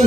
ได้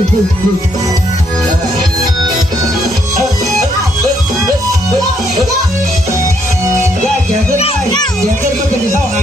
แก่ขึ้นได้แก่ขึ้นมันจะมีเศร้าไง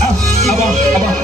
เอาเอาบอกเอาบอก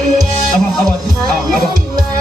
เอาบอกเอาบอกเอาเอาบอก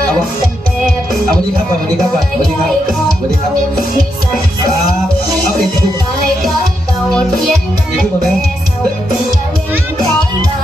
เอาบอกเอาวันนี้ครับวันนี้ครับวันนี้ครับวันนี้ครับครับเอาเด็กทุกเด็กทุกคนนะ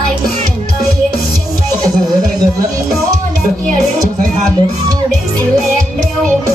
สงสัยทานเดิดเด็กสิแลงเร็ว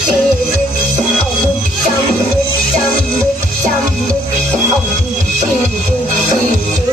จำจำจำจำจำจำจำจำจำจำจำ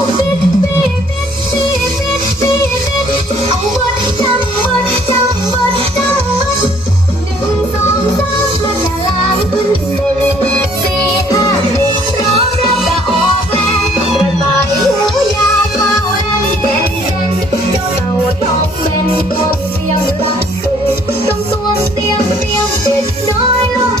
น้อยลง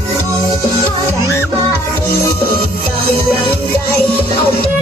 พากันมาดีใจยังใจ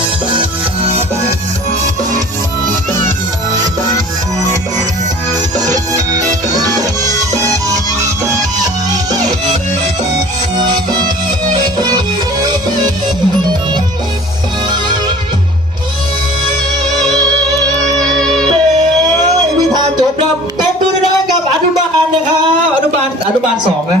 จบแล้วตบมือได้กับอนุบาลนะครับ อนุบาลอนุบาลสองนะ